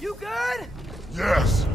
You good? Yes!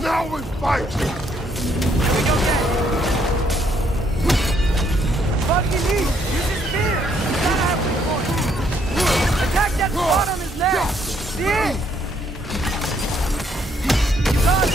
Now we fight! Here we go, Dad. Fucking me! Use his spear! Have three points! Attack that spot on his neck! See it? Got it!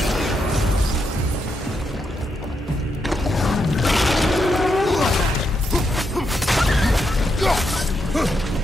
Gotta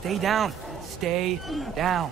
stay down. Stay down.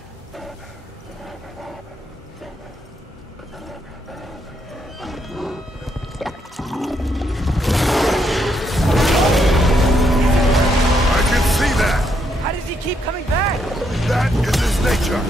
I can see that! How does he keep coming back? That is his nature!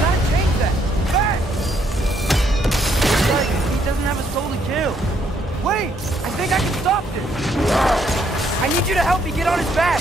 Gotta change that. Back! He doesn't have a soul to kill. Wait! I think I can stop this! I need you to help me get on his back!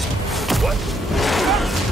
What?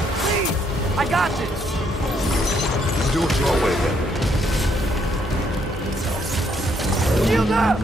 I got this! Do it your way then. Shield up!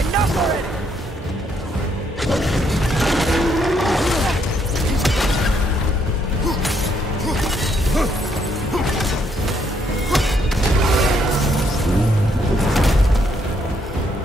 Enough already!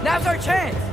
Now's our chance!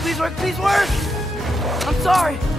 Please work, please work! I'm sorry!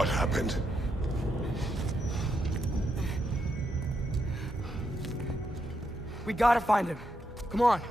What happened? We gotta find him. Come on.